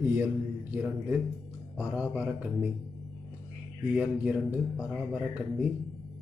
இயல் இரண்டு பராபர கன்னி இயல் இரண்டு பராபர கன்னி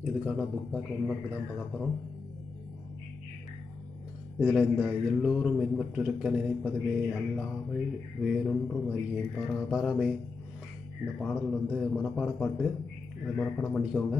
இதுக்கான புக் பேக் ஒன் மார்க் தான் பார்க்க போகிறோம் இதில் இந்த எல்லோரும் என்பற்றிருக்க நினைப்பதுவே அல்லாமல் வேறொன்றும் அறியேன். பராபரமே. இந்த பாடல் வந்து மனப்பாட பாட்டு. இதை மனப்பாடம் பண்ணிக்கோங்க.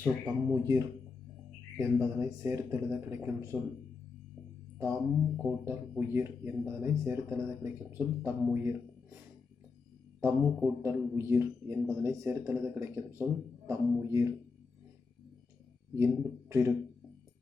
ஸோ பம்முயிர் என்பதனை சேர்த்தெழுத கிடைக்கும் சொல். தம் கூட்டல் உயிர் என்பதனை சேர்த்தெழுத கிடைக்கும் சொல் தம் உயிர். தம் கூட்டல் உயிர் என்பதனை சேர்த்தெழுத கிடைக்கும் சொல் தம் உயிர். இன்புற்றிரு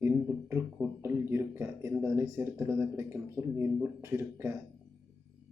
இன்புற்று கூட்டல் இருக்க என்பதனை சேர்த்தெழுத கிடைக்கும் சொல் இன்புற்றிருக்க.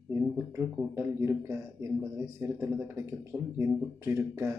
இன்புற்று கூட்டல் இருக்க என்பதனை சேர்த்தெழுத கிடைக்கும் சொல் இன்புற்றிருக்க.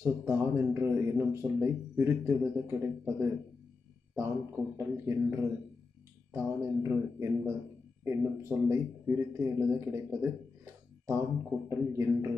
ஸோ தான் என்று என்னும் சொல்லை பிரித்தெழுத கிடைப்பது. தான் கூட்டல் என்று தான் என்று என்ப என்னும் சொல்லை பிரித்து எழுத கிடைப்பது தான் கூட்டல் என்று.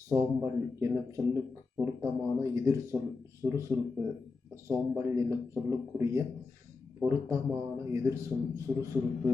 சோம்பல் என்னும் சொல்லுக்கு பொருத்தமான எதிர் சொல் சுறுசுறுப்பு. சோம்பல் என்னும் சொல்லுக்குரிய பொருத்தமான எதிர் சொல் சுறுசுறுப்பு.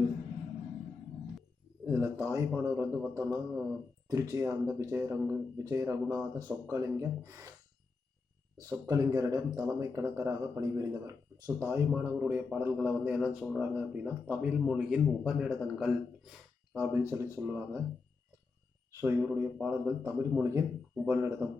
இதில் தாய்மானவர் வந்து பார்த்தோன்னா திருச்சி ஆண்ட விஜயரங்கு விஜய ரகுநாத சொக்கலிங்க சொக்கலிங்கரிடம் தலைமை கணக்கராக பணிபுரிந்தவர். ஸோ தாய்மானவருடைய பாடல்களை வந்து என்னன்னு சொல்கிறாங்க அப்படின்னா தமிழ் மொழியின் உபநிடதங்கள் அப்படின்னு சொல்லி சொல்லுவாங்க. ஸோ இவருடைய பாடல்கள் தமிழ் மொழியின் உபநிடதம்.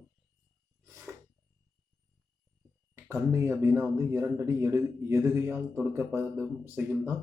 கண்ணி அப்படின்னா வந்து இரண்டடி எடு எதுகையால் தொடுக்கப்படும் செய்யும் தான்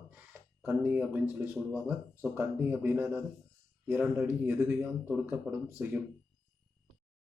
கண்ணி அப்படின்னு சொல்லி சொல்லுவாங்க. ஸோ கண்ணி அப்படின்னா என்னது? இரண்டடி எதுகையால் தொடுக்கப்படும் செய்யும்